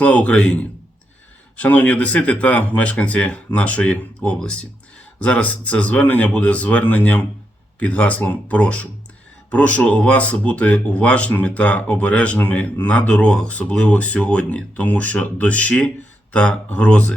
Слава Україні! Шановні одесити та мешканці нашої області. Зараз це звернення буде зверненням під гаслом Прошу. Прошу вас бути уважними та обережними на дорогах, особливо сьогодні, тому що дощі та грози.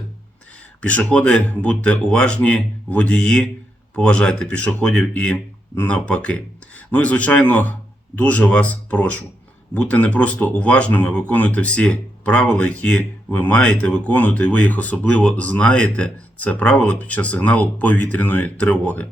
Пішоходи, будьте уважні, водії, поважайте пішоходів і навпаки. Ну і звичайно, дуже вас прошу. Будьте не просто уважними, виконуйте всі правила, які ви маєте виконувати, і ви їх особливо знаєте. Це правила під час сигналу повітряної тривоги.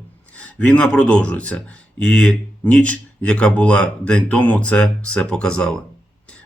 Війна продовжується, і ніч, яка була день тому, це все показала.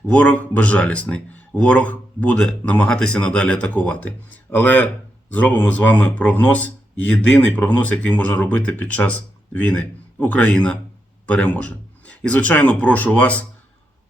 Ворог безжалісний. Ворог буде намагатися надалі атакувати. Але зробимо з вами прогноз, єдиний прогноз, який можна робити під час війни. Україна переможе. І, звичайно, прошу вас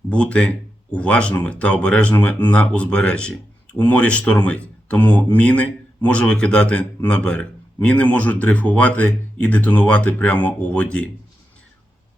бути уважними та обережними на узбережжі. У морі штормить, тому міни може викидати на берег. Міни можуть дрейфувати і детонувати прямо у воді.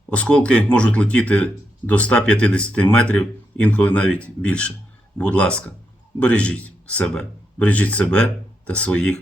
Осколки можуть летіти до 150 метрів, інколи навіть більше. Будь ласка, бережіть себе, бережіть себе та своїх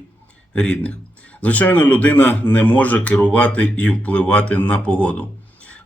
рідних. Звичайно, людина не може керувати і впливати на погоду.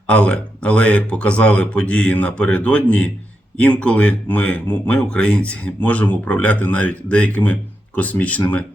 Але, але як показали події напередодні, інколи ми, ми, українці, можемо управляти навіть деякими космічними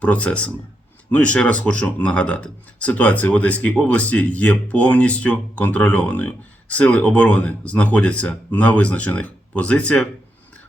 процесами. Ну і ще раз хочу нагадати: ситуація в Одеській області є повністю контрольованою. Сили оборони знаходяться на визначених позиціях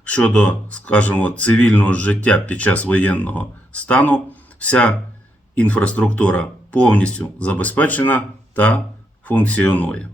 щодо, скажімо, цивільного життя під час воєнного стану. Вся інфраструктура повністю забезпечена та функціонує.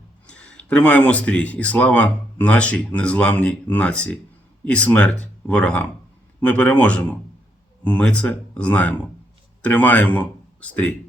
Тримаємо стрій і слава нашій незламній нації, і смерть ворогам. Ми переможемо. Ми це знаємо. Тримаємо стрій.